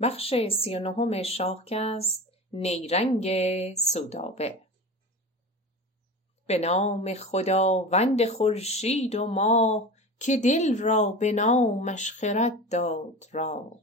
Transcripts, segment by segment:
بخش سی و نهم شاهکست نیرنگ سودابه به نام خداوند خورشید و ماه که دل را به نامش خرد داد راه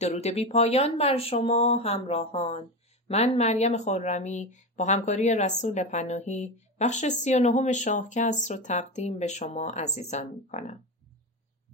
درود بی پایان بر شما همراهان. من مریم خرمی با همکاری رسول پناهی بخش سی و نهم شاهکست رو تقدیم به شما عزیزان می کنم.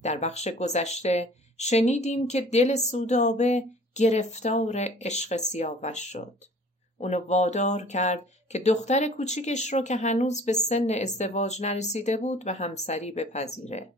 در بخش گذشته شنیدیم که دل سودابه گرفتار عشق سیاوش شد. اونو وادار کرد که دختر کوچیکش رو که هنوز به سن ازدواج نرسیده بود و همسری بپذیره.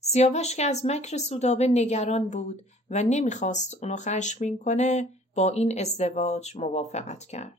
سیاوش که از مکر سودابه نگران بود و نمی‌خواست اونو خشمین کنه با این ازدواج موافقت کرد.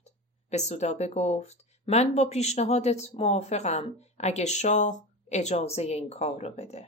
به سودابه گفت من با پیشنهادت موافقم اگه شاه اجازه این کار رو بده.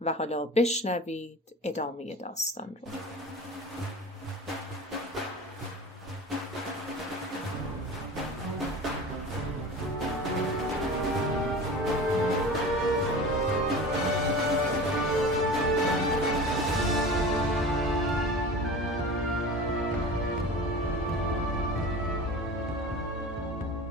و حالا بشنوید ادامه داستان رو.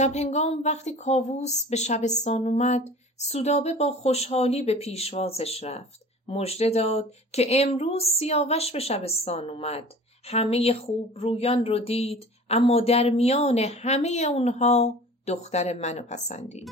شبهنگام وقتی کاووس به شبستان اومد سودابه با خوشحالی به پیشوازش رفت. مژده داد که امروز سیاوش به شبستان اومد. همه خوب رویان رو دید اما در میان همه اونها دختر منو پسندید.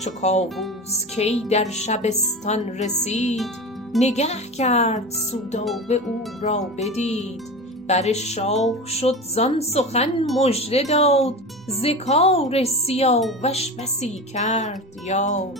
چو کاووس کی در شبستان رسید نگه کرد سودابه او را بدید. بر شاه شد زان سخن مژده داد ز کار سیاوش بسی کرد یاد.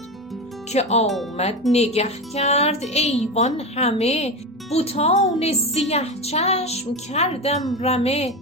که آمد نگه کرد ایوان همه بتان سیه چشم کردم رمه.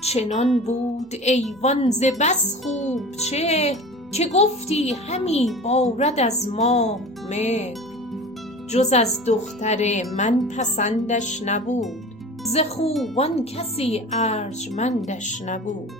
چنان بود ایوان ز بس خوب چهر که گفتی همی بارد از ماه مهر جز از دختر من پسندش نبود ز خوبان کسی ارجمندش نبود.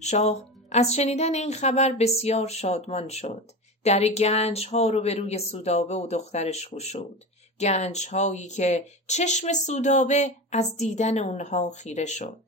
شاه از شنیدن این خبر بسیار شادمان شد. در گنج ها رو به روی سودابه و دخترش گشود گنج هایی که چشم سودابه از دیدن اونها خیره شد.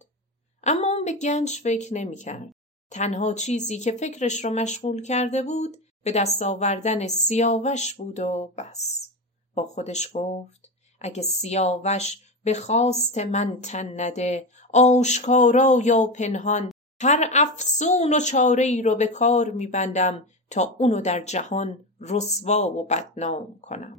اما اون به گنج فکر نمی کرد. تنها چیزی که فکرش رو مشغول کرده بود به دست آوردن سیاوش بود و بس. با خودش گفت اگه سیاوش به خواست من تن نده آشکارا یا پنهان هر افسون و چاره ای رو به کار میبندم تا اونو در جهان رسوا و بدنام کنم.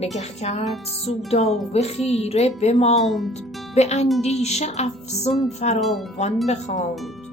نگه کرد سودابه خیره بماند به اندیشه افسون فراوان بخواند.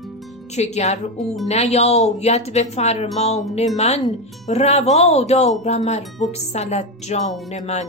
که گر او نیاید به فرمان من روا دارم ار بگسلد جان من.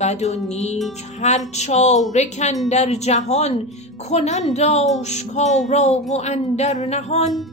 بد و نیک هر چاره کاندر جهان کنند آشکارا و اندر نهان.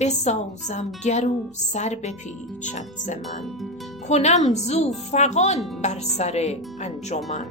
بسازم گر او سر بپیچد ز من کنم زو فغان بر سر انجمن.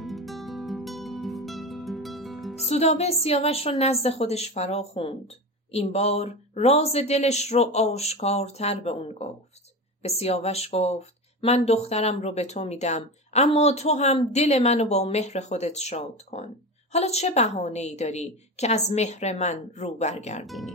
سودابه سیاوش رو نزد خودش فرا خوند. این بار راز دلش رو آشکارتر به اون گفت. به سیاوش گفت من دخترم رو به تو میدم اما تو هم دل منو با مهر خودت شاد کن. حالا چه بهانه ای داری که از مهر من رو برگردونی؟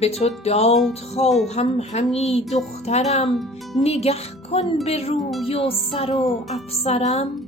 به تو داد خواهم همی دخترم نگه کن به روی و سر و افسرم.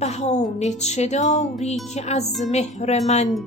بهانه چه داری که از مهر من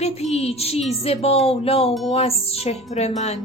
بپیچی ز بالا و از چهر من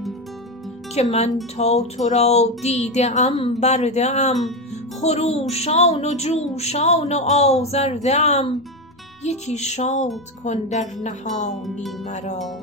که من تا تو را دیده ام برده ام خروشان و جوشان و آزرده ام. یکی شاد کن در نهانی مرا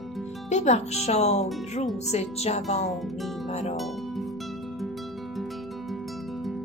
ببخشای روز جوانی مرا.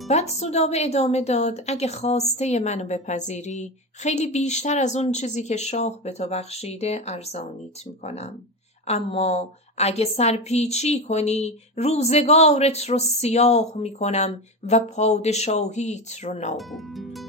بعد سودابه ادامه داد. اگه خواسته منو بپذیری خیلی بیشتر از اون چیزی که شاه به تو بخشیده ارزانیت می‌کنم. اما اگه سرپیچی کنی روزگارت رو سیاه می‌کنم و پادشاهیت رو نابود.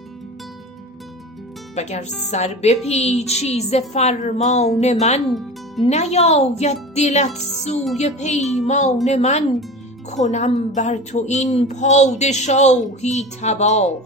وگر سر بپیچی ز فرمان من نیاید دلت سوی پیمان من. کنم بر تو این پادشاهی تباه.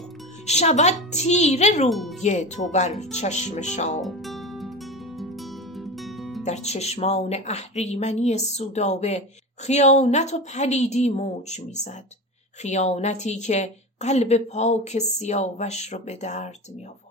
شود تیره روی تو بر چشم شاه. در چشمان اهریمنی سودابه خیانت و پلیدی موج می‌زد. خیانتی که قلب پاک سیاوش رو به درد می آورد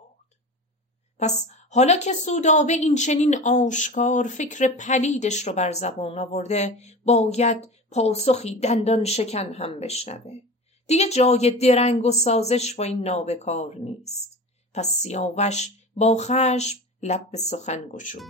پس حالا که سودابه این چنین آشکار فکر پلیدش رو بر زبان آورده باید پاسخی دندان شکن هم بشنوه. دیگه جای درنگ و سازش با این نابکار نیست. پس سیاوش با خشم لب به سخن گشود.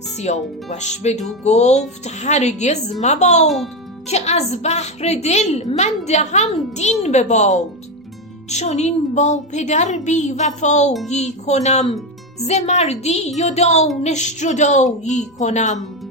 سیاوش بدو گفت هرگز مباد که از بهر دل من دهم دین به باد چنین با پدر بی وفایی کنم ز مردی و دانش جدایی کنم.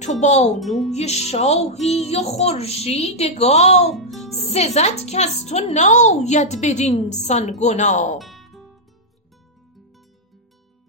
تو بانوی شاهی و خورشید گاه سزد کز تو ناید بدین سان گناه.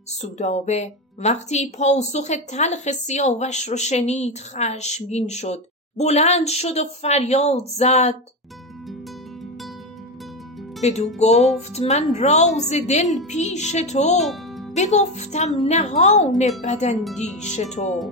سودابه وقتی پاسخ تلخ سیاوش رو شنید خشمگین شد بلند شد و فریاد زد. بدو گفت من راز دل پیش تو بگفتم نهان بداندیش تو.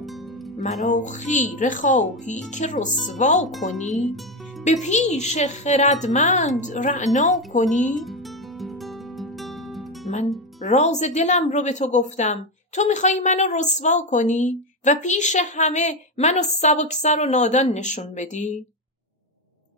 مرا خیره خواهی که رسوا کنی. به پیش خردمند رعنا کنی. من راز دلم رو به تو گفتم تو می‌خوای منو رسوا کنی و پیش همه منو سبکسر و نادان نشون بدی.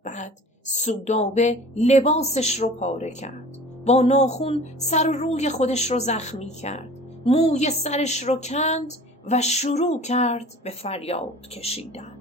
بعد سودابه لباسش رو پاره کرد با ناخون سر و روی خودش رو زخمی کرد موی سرش رو کند و شروع کرد به فریاد کشیدن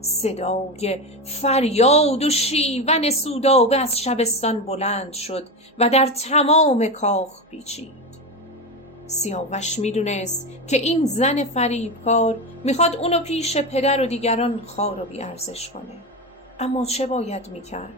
صدای فریاد و شیون سودابه از شبستان بلند شد و در تمام کاخ پیچید سیاوش می‌دونست که این زن فریبکار می‌خواد اونو پیش پدر و دیگران خار و بیارزش کنه اما چه باید می‌کرد؟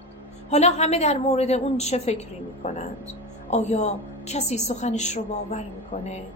حالا همه در مورد اون چه فکری می‌کنند؟ آیا کسی سخنش رو باور می‌کنه؟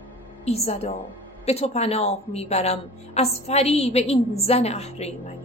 ایزدا به تو پناه می‌برم. از فریب این زن اهریمنی.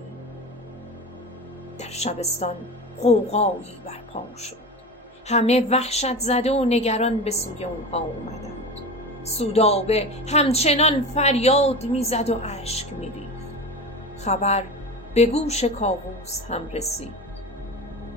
در شبستان قوقایی برپا شد. همه وحشت زده و نگران به سوی اونها اومدند. سودابه همچنان فریاد می‌زد و اشک میریخت. خبر به گوش کاووس هم رسید.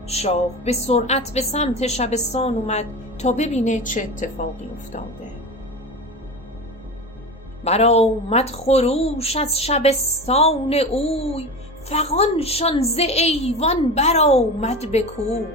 شاه به سرعت به سمت شبستان اومد تا ببینه چه اتفاقی افتاده. برآمد خروش از شبستان اوی فغانشان ز ایوان برآمد به کوی.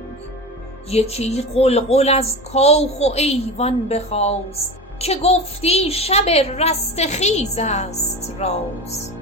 یکی غلغل از کاخ و ایوان بخواست که گفتی شب رستخیز است راز.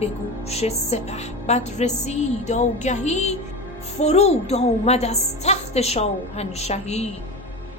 به گوش سپهبد رسید آگهی فرود آمد از تخت شاهنشهی.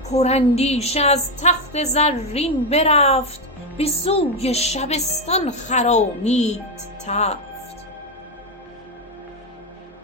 پراندیشه از تخت زرین برفت به سوی شبستان خرامید تفت.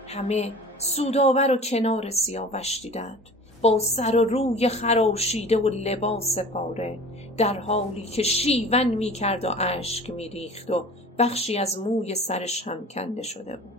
همه سودآور و کنار سیاوش دیدند با سر و روی خراشیده و لباس پاره در حالی که شیون می‌کرد و اشک میریخت و بخشی از موی سرش هم کنده شده بود.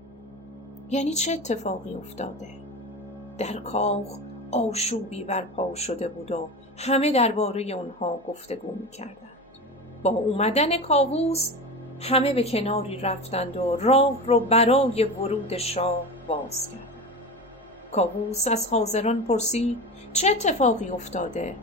یعنی چه اتفاقی افتاده؟ در کاخ آشوبی برپا شده بود و همه درباره اونها گفتگو می‌کردند. با اومدن کاووس همه به کناری رفتند و راه رو برای ورود شاه باز کردند. کاووس از حاضران پرسید چه اتفاقی افتاده؟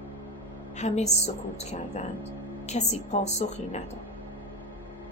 همه سکوت کردند. کسی پاسخی نداد.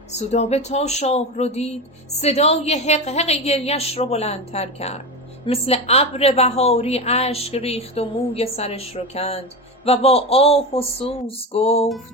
سودابه تا شاه رو دید صدای حق حق گریش رو بلندتر کرد. مثل ابر بهاری اشک ریخت و موی سرش رو کند و با آه و سوز گفت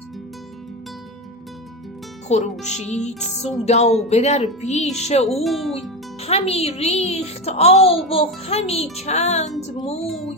خروشید سودابه در پیش اوی همی ریخت آب و همی کند موی.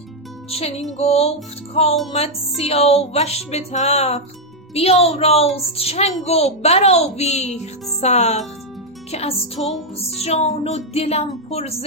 چنین گفت کآمد سیاوش به تخت بیاراست چنگ و برآویخت سخت که از توست جان و دلم پر ز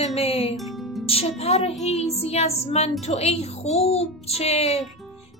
چه پرهیزی از من تو ای خوب چهر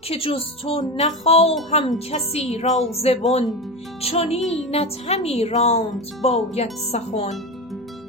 که جز تو نخواهم کسی را ز بن چنینت همی راند باید سخن.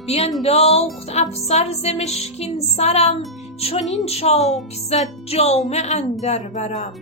بینداخت افسر ز مشکین سرم چنین چاک زد جامه اندر برم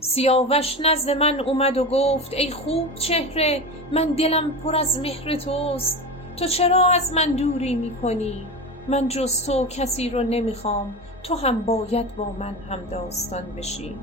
سیاوش نزد من اومد و گفت ای خوب چهره من دلم پر از مهر توست. تو چرا از من دوری می کنی من جز تو کسی رو نمی‌خوام. تو هم باید با من همداستان بشی.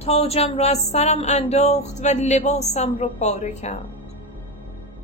تاجم رو از سرم انداخت و لباسم رو پاره کرد.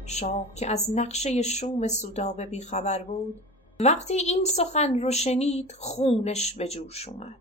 شاه که از نقشه شوم سودابه بی خبر بود وقتی این سخن رو شنید خونش به جوش اومد.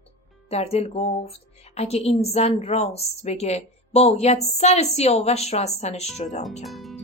در دل گفت اگه این زن راست بگه باید سر سیاوش را از تنش جدا کرد.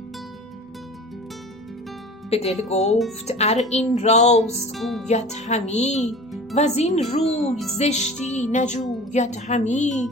به دل گفت ار این راست گوید همی وز این روی زشتی نجوید همی.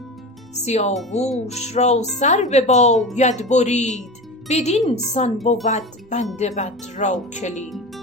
سیاووش را سر بباید برید بدین سان بود بند بد را کلید.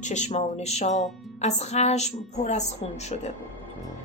چشمان شاه از خشم پر از خون شده بود.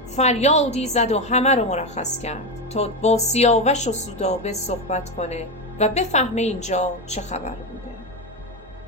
فریادی زد و همه رو مرخص کرد تا با سیاوش و سودابه صحبت کنه. و بفهمه اینجا چه خبر بوده.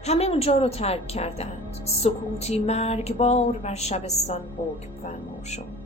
همه اونجا رو ترک کردند. سکوتی مرگبار بر شبستان حکم فرما شد.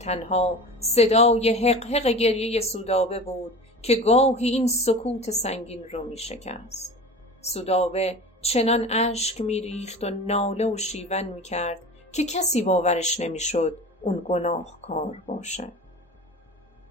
تنها صدای حقحق گریه سودابه بود که گاهی این سکوت سنگین رو می شکست. سودابه چنان اشک می ریخت و ناله و شیون می کرد که کسی باورش نمی شد اون گناهکار باشه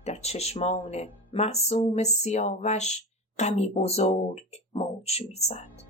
در چشمان معصوم سیاوش غمی بزرگ موج می‌زد.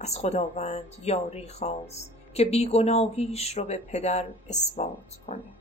از خداوند یاری خواست که بیگناهیش رو به پدر اثبات کنه.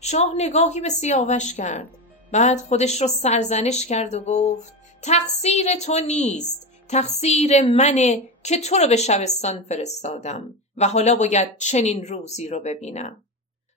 شاه نگاهی به سیاوش کرد. بعد خودش رو سرزنش کرد و گفت تقصیر تو نیست. تقصیر منه که تو رو به شبستان فرستادم و حالا باید چنین روزی رو ببینم.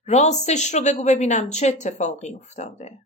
راستش رو بگو ببینم چه اتفاقی افتاده.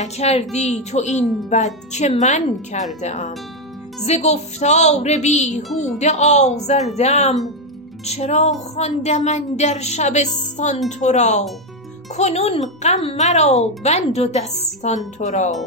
نکردی تو این بد که من کرده ام ز گفتار بیهوده آزرده ام چرا خواندم در شبستان تو را؟ کنون غم مرا بند و دستان تو را.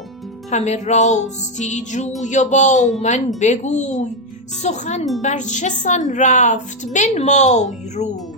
همه راستی جوی و با من بگوی. سخن بر چه سان رفت بنمای روی.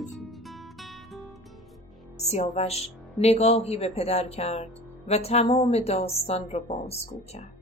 سیاوش نگاهی به پدر کرد. و تمام داستان رو بازگو کرد.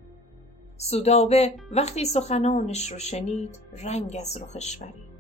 سودابه وقتی سخنانش رو شنید رنگ از رخش برید.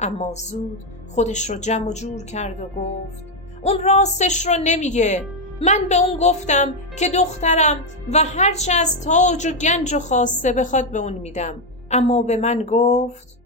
اما زود خودش رو جمع و جور کرد و گفت اون راستش رو نمیگه. من به اون گفتم که دخترم و هرچه از تاج و گنج و خواسته بخواد به اون میدم. اما به من گفت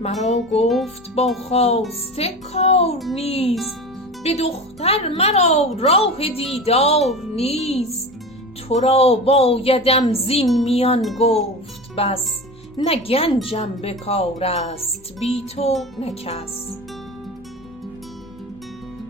مرا گفت با خواسته کار نیست. به دختر مرا راه دیدار نیست. تو را بایدم زین میان گفت بس نه گنجم به کار است بی تو نه کس.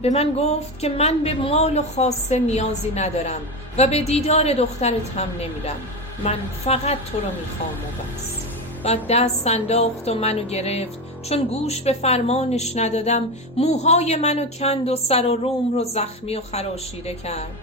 به من گفت که من به مال و خاصه نیازی ندارم و به دیدار دخترت هم نمیرم. من فقط تو رو می‌خوام و بس. بعد دست انداخت و منو گرفت چون گوش به فرمانش ندادم موهای منو کند و سر و روم رو زخمی و خراشیده کرد.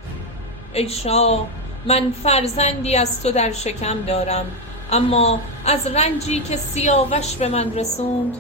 ای شاه من فرزندی از تو در شکم دارم اما از رنجی که سیاوش به من رسوند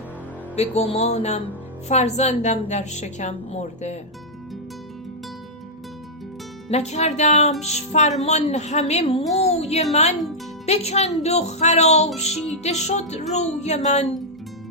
به گمانم فرزندم در شکم مرده. نکردمش فرمان همه موی من بکند و خراشیده شد روی من.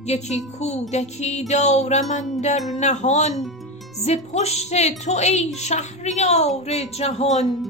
یکی کودکی دارم اندر نهان ز پشت تو ای شهریار جهان.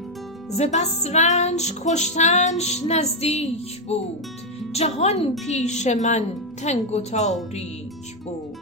ز بس رنج کشتنش نزدیک بود جهان پیش من تنگ و تاریک بود.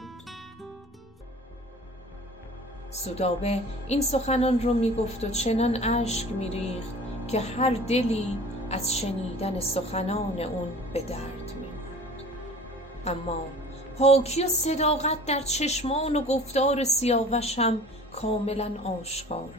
سودابه این سخنان رو می‌گفت و چنان اشک میریخت که هر دلی از شنیدن سخنان اون به درد میماند اما پاکی و صداقت در چشمان و گفتار سیاوش هم کاملا آشکار.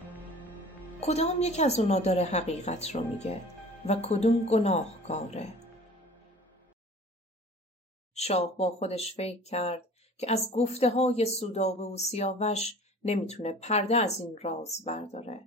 کدام یک از اونا داره حقیقت رو میگه و کدوم گناهکاره؟ شاه با خودش فکر کرد که از گفته های سودابه و سیاوش نمی‌تونه پرده از این راز برداره.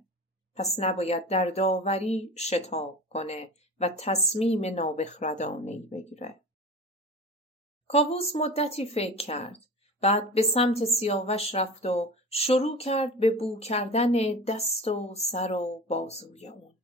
پس نباید در داوری شتاب کنه و تصمیم نابخردانه بگیره. کاووس مدتی فکر کرد. بعد به سمت سیاوش رفت و شروع کرد به بو کردن دست و سر و بازوی اون.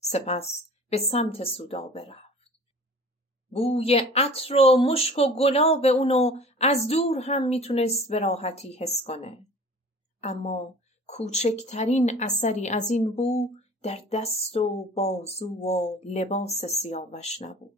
سپس به سمت سودابه رفت بوی عطر و مشک و گلاب اونو از دور هم می‌تونست به راحتی حس کنه. اما کوچکترین اثری از این بو در دست و بازو و لباس سیاوش نبود.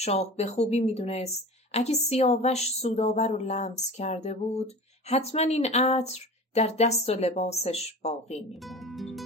شاه به خوبی می‌دونست. اگه سیاوش سودابه رو لمس کرده بود حتما این عطر در دست و لباسش باقی میموند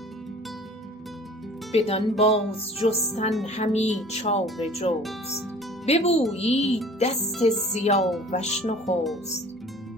بدان باز جستن همی چار جوز ببویی دست سیاوش نخست.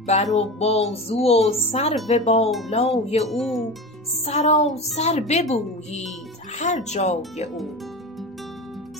بر و بازو و سرو بالای او سراسر ببویید هر جای او.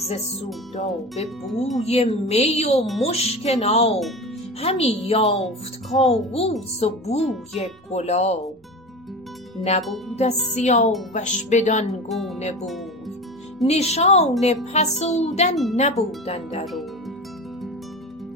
ز سودابه بوی می و مشک ناب همی یافت کاووس و بوی گلاب. نبود از سیاوش بدان گونه بوی. نشان پسودن نبود اندر اوی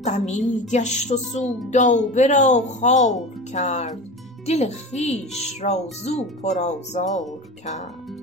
غمی گشت و سودابه را خوار کرد. دل خویش را زو پر آزار کرد.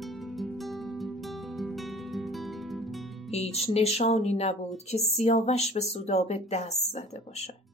هیچ نشانی نبود که سیاوش به سودابه دست زده باشه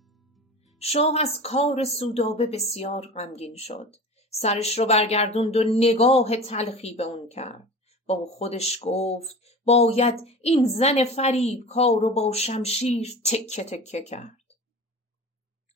شاه از کار سودابه بسیار غمگین شد. سرش رو برگردوند و نگاه تلخی به اون کرد. با خودش گفت باید این زن فریب کار رو با شمشیر تکه تکه کرد.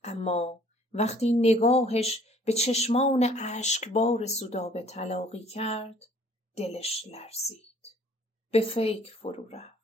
اما وقتی نگاهش به چشمان اشکبار سودابه تلاقی کرد دلش لرزید. به فکر فرو رفت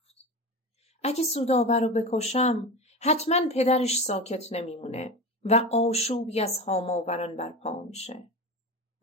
اگه سودابه رو بکشم حتما پدرش ساکت نمیمونه و آشوبی از هاماوران برپا میشه.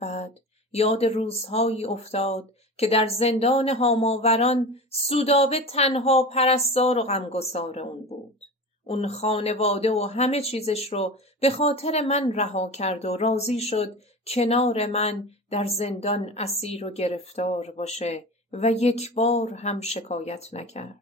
بعد یاد روزهایی افتاد که در زندان هاماوران سودابه تنها پرستار و غمگسار اون بود. اون خانواده و همه چیزش رو به خاطر من رها کرد و راضی شد کنار من در زندان اسیر و گرفتار باشه و یک بار هم شکایت نکرد.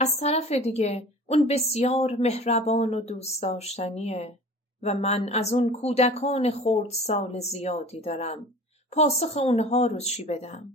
از طرف دیگه اون بسیار مهربان و دوست داشتنیه و من از اون کودکان خرد سال زیادی دارم. پاسخ اونها رو چی بدم؟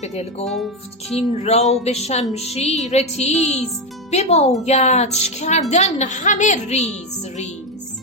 به دل گفت کین را به شمشیر تیز ببایدش کردن همه ریز ریز.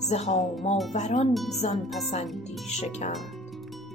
ز هاماوران زان پس اندیشه کرد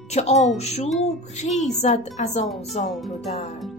که آشوب خیزد از آزار و درد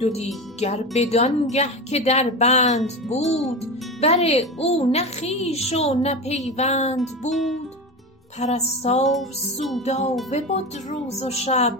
دو دیگر بدانگه که در بند بود بر او نه خویش و نه پیوند بود. پرستار سودابه بد روز و شب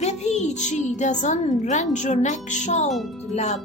بپیچید از آن رنج و نگشاد لب.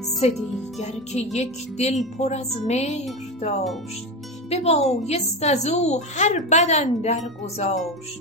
سه دیگر که یک دل پر از مهر داشت ببایست از او هر بد اندر گذاشت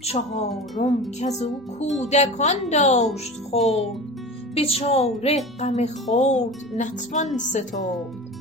چهارم کز او کودکان داشت خرد بچاره غم خرد نتوان سترد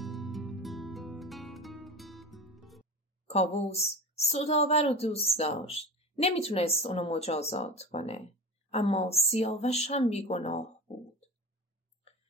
کاووس سودابه رو دوست داشت نمی‌تونست اونو مجازات کنه اما سیاوش هم بیگناه بود.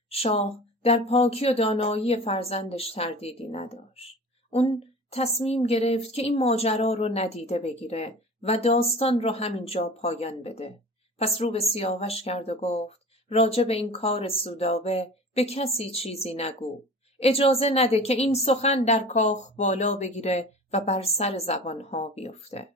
شاه در پاکی و دانایی فرزندش تردیدی نداشت. اون تصمیم گرفت که این ماجرا رو ندیده بگیره و داستان رو همینجا پایان بده. پس رو به سیاوش کرد و گفت راجع به این کار سودابه به کسی چیزی نگو. اجازه نده که این سخن در کاخ بالا بگیره و بر سر زبانها بیفته.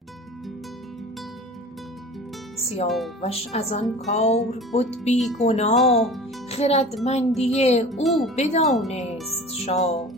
سیاوش از آن کار بد بی گناه خردمندی او بدانست شاه.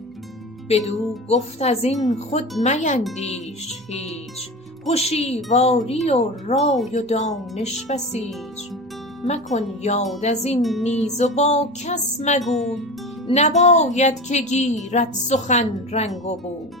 بدو گفت از این خود میندیش هیچ هشیواری و رای و دانش بسیج. مکن یاد از این نیز و با کس مگوی. نباید که گیرد سخن رنگ و بوی.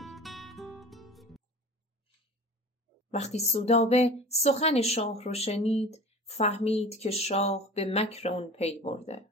وقتی سودابه سخن شاه رو شنید فهمید که شاه به مکر اون پی برده.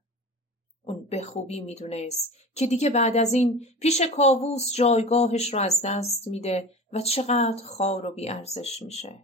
اون به خوبی می‌دونست که دیگه بعد از این پیش کاووس جایگاهش رو از دست میده و چقدر خار و بیارزش میشه.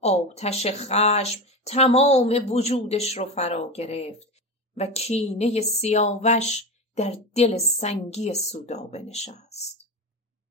آتش خشم تمام وجودش رو فرا گرفت و کینه سیاوش در دل سنگی سودا نشست.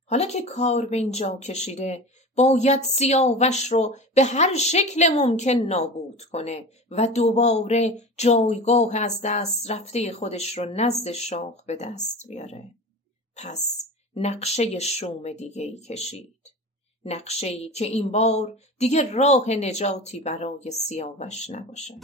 حالا که کار به اینجا کشیده باید سیاوش رو به هر شکل ممکن نابود کنه و دوباره جایگاه از دست رفته خودش رو نزد شاه به دست بیاره. پس نقشه شوم دیگه ای کشید. نقشه ای که این بار دیگه راه نجاتی برای سیاوش نباشه.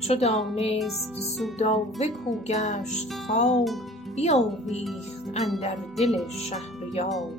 چو دانست سوداوه کو گشت خوار بیاویخت اندر دل شهریار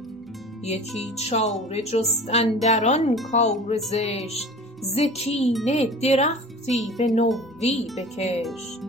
یکی چاره جست اندر آن کار زشت ز کینه درختی به نوی بکشت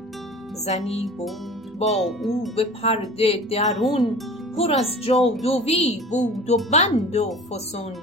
زنی بود با او به پرده درون پر از جادوی بود و بند و فسون.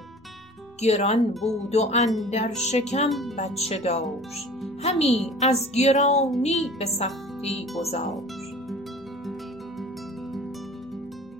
گران بود و اندر شکم بچه داشت. همی از گرانی به سختی گذاشت.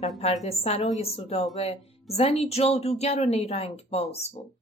در پرده سرای سودابه زنی جادوگر و نیرنگ باز بود.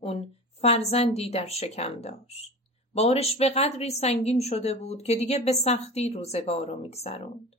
اون فرزندی در شکم داشت. بارش به قدری سنگین شده بود که دیگه به سختی روزگار رو میگذروند.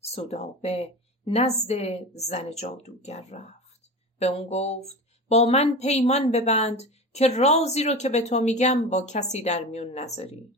سودابه نزد زن جادوگر رفت. به اون گفت با من پیمان ببند که رازی رو که به تو میگم با کسی در میون نذاری.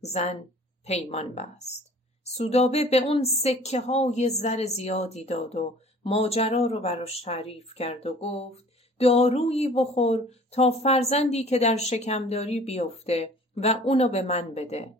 زن پیمان بست. سودابه به اون سکه های زر زیادی داد و ماجرا رو براش تعریف کرد و گفت دارویی بخور تا فرزندی که در شکمداری بیفته و اونو به من بده.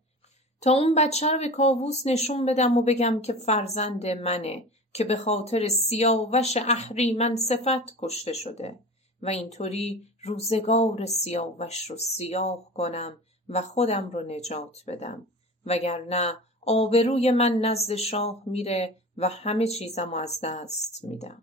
تا اون بچه رو به کاووس نشون بدم و بگم که فرزند منه. که به خاطر سیاوش اهریمن صفت کشته شده و اینطوری روزگار سیاوش رو سیاه کنم و خودم رو نجات بدم. وگرنه آبروی من نزد شاه میره و همه چیزم از دست میدم.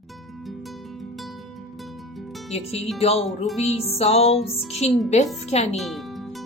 یکی داروی ساز کین بفکنی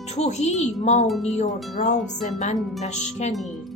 توهی مانی و راز من نشکنی.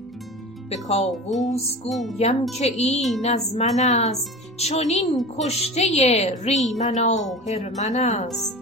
به کاووس گویم که این از من است چنین کشته ریمن آهرمن است.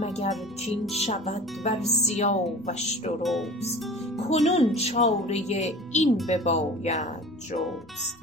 مگر کین شود بر سیاوش درست کنون چاره این بباید جست.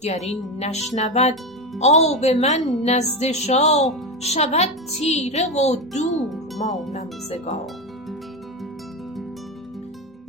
گر این نشنود آب من نزد شاه شود تیره و دور مانم ز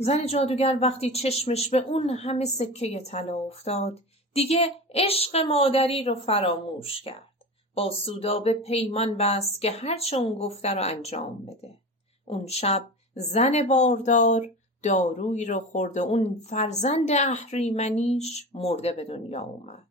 زن جادوگر وقتی چشمش به اون همه سکه طلا افتاد دیگه عشق مادری رو فراموش کرد. با سودابه پیمان بست که هرچه اون گفته رو انجام بده. اون شب زن باردار دارویی رو خورد و اون فرزند اهریمنیش مرده به دنیا اومد.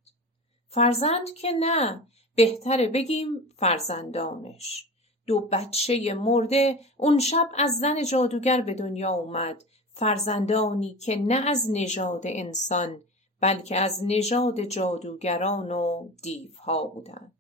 فرزند که نه بهتره بگیم فرزندانش. دو بچه مرده اون شب از زن جادوگر به دنیا اومد. فرزندانی که نه از نژاد انسان بلکه از نژاد جادوگران و دیوها بودند.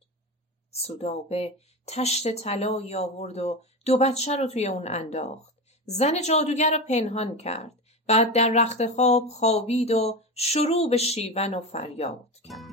سودابه تشت طلایی آورد و دو بچه رو توی اون انداخت. زن جادوگر رو پنهان کرد. بعد در رخت خواب خوابید و شروع به شیون و فریاد کرد.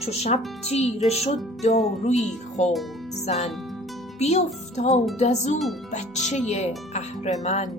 چو شب تیره شد دارویی خورد زن بیفتاد از او بچه اهرمن.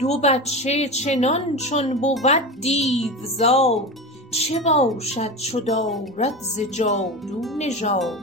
دو بچه چنان چون بود دیوزاد چه باشد چو دارد ز جادو نژاد.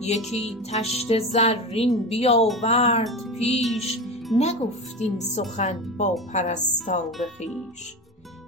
یکی تشت زرین بیاورد پیش نگفت این سخن با پرستار خویش.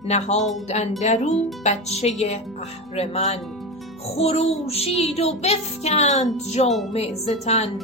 نهاد اندر او بچه اهرمن. خروشید و بفکند جامه ز تن.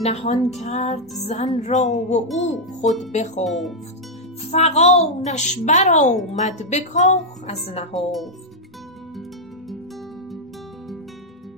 نهان کرد زن را و او خود بخفت. فغانش برآمد به کاخ از نهفت.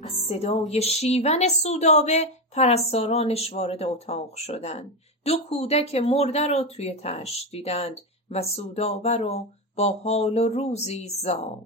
از صدای شیون سودابه پرستارانش وارد اتاق شدند. دو کودک مرده را توی تشت دیدند و سودابه رو با حال و روزی زار.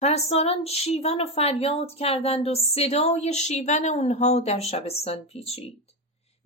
پرستاران شیون و فریاد کردند و صدای شیون اونها در شبستان پیچید.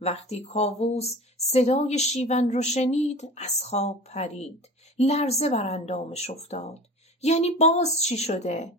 وقتی کاووس صدای شیون رو شنید از خواب پرید. لرزه بر اندامش افتاد. یعنی باز چی شده؟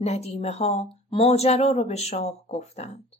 ندیمه ها ماجرا رو به شاه گفتند.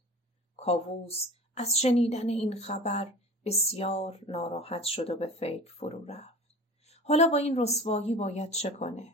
کاووس از شنیدن این خبر بسیار ناراحت شد و به فکر فرو رفت. حالا با این رسوایی باید چه کنه؟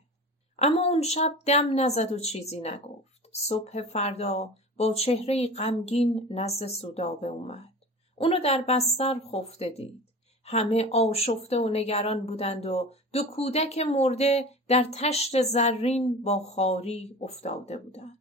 اما اون شب دم نزد و چیزی نگفت. صبح فردا با چهره غمگین نزد سودابه اومد. اونو در بستر خفته دید. همه آشفته و نگران بودند و دو کودک مرده در تشت زرین با خاری افتاده بودند.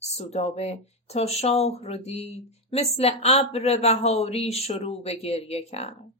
سودابه تا شاه رو دید مثل ابر بهاری شروع به گریه کرد.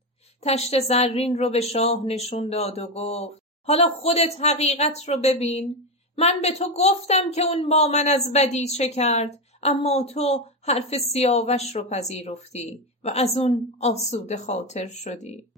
تشت زرین رو به شاه نشون داد و گفت حالا خودت حقیقت رو ببین. من به تو گفتم که اون با من از بدی چه کرد اما تو حرف سیاوش رو پذیرفتی و از اون آسوده خاطر شدی.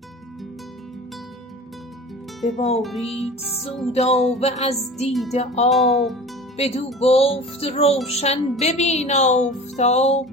ببارید سودابه از دید آب بدو گفت روشن ببین آفتاب.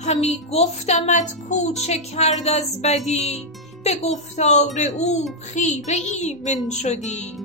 همی گفتمت کو چه کرد از بدی به گفتار او خیره ایمن شدی.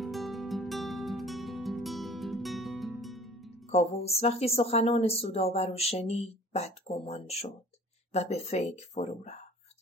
کاووس وقتی سخنان سودابه رو شنید بدگمان شد و به فکر فرو رفت.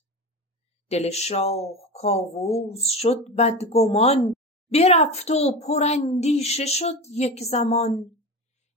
دل شاه کاووس شد بدگمان برفت و پراندیشه شد یک زمان.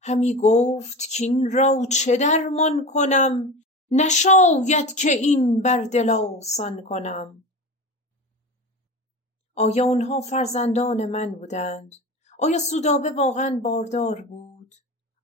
همی گفت کین را چه درمان کنم؟ نشاید که این بر دل آسان کنم. آیا اونها فرزندان من بودند؟ آیا سودابه واقعا باردار بود؟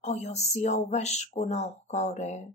آیا سیاوش گناهکاره؟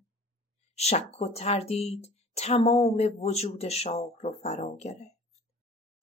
شک و تردید تمام وجود شاه رو فرا گرفت.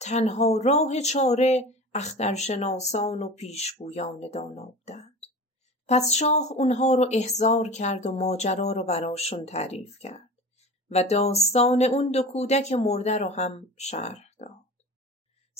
تنها راه چاره اخترشناسان و پیشگویان دانا بودند پس شاه اونها رو احضار کرد و ماجرا رو براشون تعریف کرد و داستان اون دو کودک مرده رو هم شرح داد.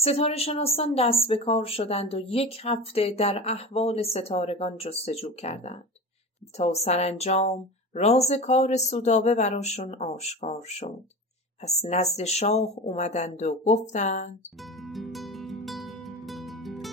ستاره شناسان دست به کار شدند و یک هفته در احوال ستارگان جستجو کردند. تا سرانجام راز کار سودابه براشون آشکار شد. پس نزد شاه اومدند و گفتند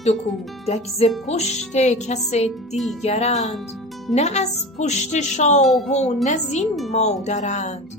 دو کودک ز پشت کس دیگرند. نه از پشت شاه و نه زین مادرند.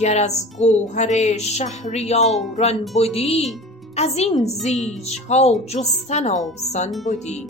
گر از گوهر شهریاران بدی از این زیجها جستن آسان بدی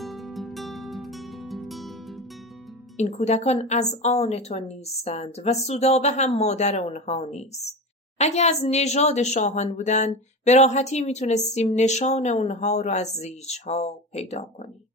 این کودکان از آن تو نیستند و سودابه هم مادر اونها نیست. اگه از نژاد شاهان بودن به راحتی می‌تونستیم نشان اونها رو از زیجها پیدا کنیم.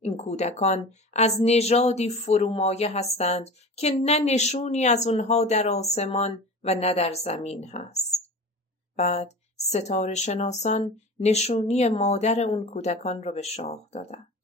این کودکان از نژادی فرومایه هستند که نه نشونی از اونها در آسمان و نه در زمین هست. بعد ستاره شناسان نشونی مادر اون کودکان رو به شاه دادند.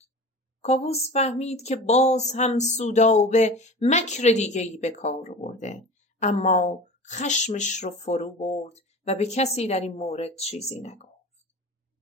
کاووس فهمید که باز هم سودابه مکر دیگه ای به کار برده اما خشمش رو فرو برد و به کسی در این مورد چیزی نگفت.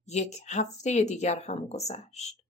یک هفته دیگر هم گذشت.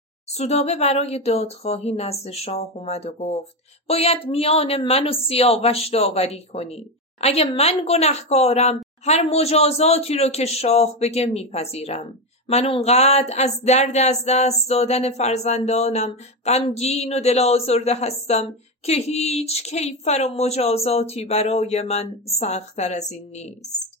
سودابه برای دادخواهی نزد شاه اومد و گفت باید میان من و سیاوش داوری کنی اگه من گنهکارم هر مجازاتی رو که شاه بگه میپذیرم. من اونقدر از درد از دست دادن فرزندانم غمگین و دل آزرده هستم که هیچ کیفر و مجازاتی برای من سختتر از این نیست.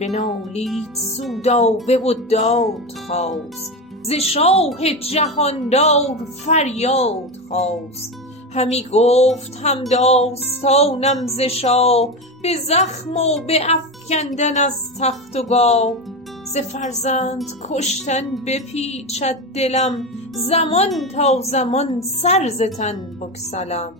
بنالید سودابه و داد خواست ز شاه جهاندار فریاد خواست. همی گفت هم داستانم ز شاه به زخم و به افکندن از تخت و گاه ز فرزند کشتن بپیچد دلم زمان تا زمان سر ز تن بگسلم.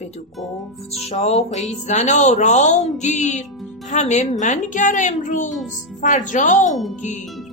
بدو گفت شاه ای زن آرام گیر همه منگر امروز فرجام گیر.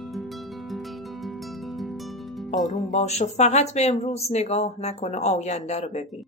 آروم باش و فقط به امروز نگاه نکن و آینده رو ببین.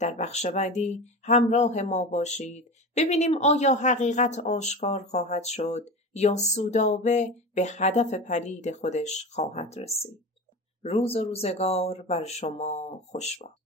در بخش بعدی همراه ما باشید. ببینیم آیا حقیقت آشکار خواهد شد یا سودابه به هدف پلید خودش خواهد رسید. روز و روزگار بر شما خوش باد.